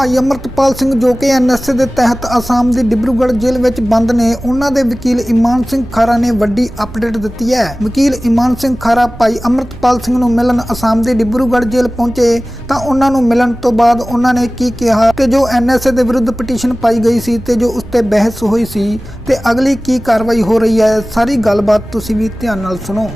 ਭਾਈ ਅਮਰਤਪਾਲ ਸਿੰਘ ਜੋ ਕਿ ਐਨਐਸਏ ਦੇ ਤਹਿਤ ਅਸਾਮ ਦੀ ਡਿਬਰੂਗੜ੍ਹ ਜੇਲ੍ਹ ਵਿੱਚ ਬੰਦ ਨੇ, ਉਹਨਾਂ ਦੇ ਵਕੀਲ ਇਮਾਨ ਸਿੰਘ ਖਾਰਾ ਨੇ ਵੱਡੀ ਅਪਡੇਟ ਦਿੱਤੀ ਹੈ। ਵਕੀਲ ਇਮਾਨ ਸਿੰਘ ਖਾਰਾ, ਭਾਈ ਅਮਰਤਪਾਲ ਸਿੰਘ ਨੂੰ ਮਿਲਣ ਅਸਾਮ ਦੀ ਡਿਬਰੂਗੜ੍ਹ ਜੇਲ੍ਹ ਪਹੁੰਚੇ ਤਾਂ ਉਹਨਾਂ ਨੂੰ ਮਿਲਣ ਤੋਂ ਬਾਅਦ ਉਹਨਾਂ ਨੇ ਕੀ ਕਿਹਾ ਕਿ ਜੋ ਐਨਐਸਏ ਦੇ ਵਿਰੁੱਧ ਪਟੀਸ਼ਨ ਪਾਈ ਗਈ ਸੀ ਤੇ ਜੋ ਉਸ ਤੇ ਬਹਿਸ ਹੋਈ ਸੀ ਤੇ ਅਗਲੀ ਕੀ ਕਾਰਵਾਈ ਹੋ ਰਹੀ ਹੈ, ਸਾਰੀ ਗੱਲਬਾਤ ਤੁਸੀਂ ਵੀ ਧਿਆਨ ਨਾਲ ਸੁਣੋ।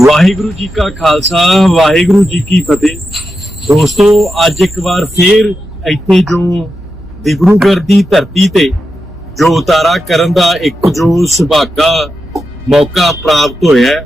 ਵਾਹਿਗੁਰੂ ਜੀ ਕਾ ਖਾਲਸਾ, ਵਾਹਿਗੁਰੂ ਜੀ ਕੀ ਫਤਿਹ। ਦੋਸਤੋ, ਅੱਜ ਇੱਕ ਵਾਰ ਫੇਰ ਇੱਥੇ ਜੋ ਦਿਬਰੂਗੜ੍ਹ ਦੀ ਧਰਤੀ ਤੇ ਜੋ ਉਤਾਰਾ ਕਰਨ ਦਾ ਇੱਕ ਜੋ ਸੁਭਾਗਾ ਮੌਕਾ ਪ੍ਰਾਪਤ ਹੋਇਆ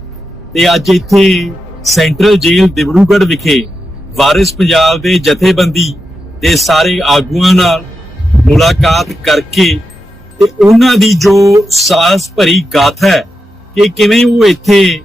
ਤੇ ਅੱਜ ਇੱਥੇ ਸੈਂਟਰਲ ਜੇਲ੍ਹ ਦਿਬਰੂਗੜ੍ਹ ਵਿਖੇ ਵਾਰਿਸ ਪੰਜਾਬ ਦੇ ਜਥੇਬੰਦੀ ਦੇ ਸਾਰੇ ਆਗੂਆਂ ਨਾਲ ਮੁਲਾਕਾਤ ਕਰਕੇ ਤੇ ਉਹਨਾਂ ਦੀ ਜੋ ਸਾਹਸ ਭਰੀ ਗਾਥਾ ਹੈ ਕਿ ਕਿਵੇਂ ਉਹ ਇੱਥੇ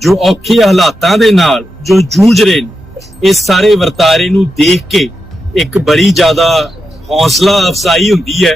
ਜੋ ਔਖੇ ਹਾਲਾਤਾਂ ਦੇ ਨਾਲ ਜੋ ਜੂਝ ਰਹੇ ਨੇ ਇਸ ਸਾਰੇ ਵਰਤਾਰੇ ਨੂੰ ਦੇਖ ਕੇ ਇੱਕ ਬੜੀ ਜ਼ਿਆਦਾ ਹੌਸਲਾ ਅਫਸਾਈ ਹੁੰਦੀ ਹੈ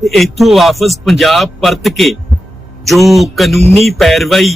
ਤੇ ਇੱਥੋਂ ਵਾਪਸ ਪੰਜਾਬ ਪਰਤ ਕੇ ਜੋ ਕਾਨੂੰਨੀ ਪੈਰਵਾਈ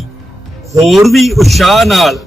ਹੋਰ ਵੀ ਉਤਸ਼ਾਹ ਨਾਲ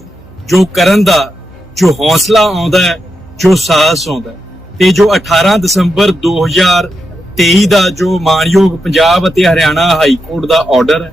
ਜੋ ਕਰਨ ਦਾ, ਜੋ ਹੌਸਲਾ ਆਉਂਦਾ ਹੈ, ਜੋ ਸਾਹਸ ਆਉਂਦਾ ਤੇ ਜੋ 18 ਦਸੰਬਰ 2023 ਦਾ ਜੋ ਮਾਨਯੋਗ ਪੰਜਾਬ ਅਤੇ ਹਰਿਆਣਾ ਹਾਈ ਕੋਰਟ ਦਾ ਆਰਡਰ ਹੈ,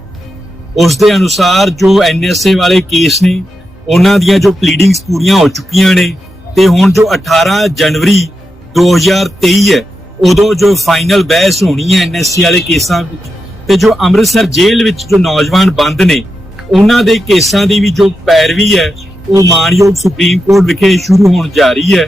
ਉਸ ਦੇ ਅਨੁਸਾਰ ਜੋ ਐਨਐਸਏ ਵਾਲੇ ਕੇਸ ਨੇ, ਉਹਨਾਂ ਦੀਆਂ ਜੋ ਪਲੀਡਿੰਗਸ ਪੂਰੀਆਂ ਹੋ ਚੁੱਕੀਆਂ ਨੇ, ਤੇ ਹੁਣ ਜੋ 18 ਜਨਵਰੀ 2023 ਹੈ, ਉਦੋਂ ਜੋ ਫਾਈਨਲ ਬਹਿਸ ਹੋਣੀ ਹੈ ਐਨਐਸਏ ਵਾਲੇ ਕੇਸਾਂ ਵਿੱਚ ਤੇ ਜੋ ਅੰਮ੍ਰਿਤਸਰ ਜੇਲ੍ਹ ਵਿੱਚ ਜੋ ਨੌਜਵਾਨ ਬੰਦ ਨੇ, ਉਹਨਾਂ ਦੇ ਕੇਸਾਂ ਦੀ ਵੀ ਜੋ ਪੈਰਵੀ ਹੈ, ਉਹ ਮਾਨਯੋਗ ਸੁਪਰੀਮ ਕੋਰਟ ਵਿਖੇ ਸ਼ੁਰੂ ਹੋਣ ਜਾ ਰਹੀ ਹੈ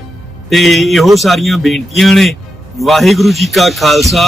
ਤੇ ਇਹੋ ਸਾਰੀਆਂ ਬੇਨਤੀਆਂ ਨੇ। ਵਾਹਿਗੁਰੂ ਜੀ ਕਾ ਖਾਲਸਾ,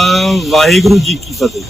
ਵਾਹਿਗੁਰੂ ਜੀ ਕੀ ਫਤਿਹ।